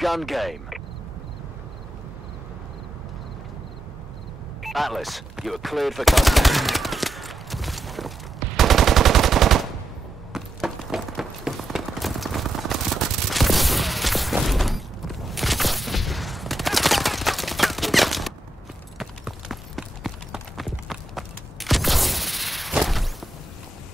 gun game. Atlas, you are cleared for custody.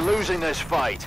Losing this fight.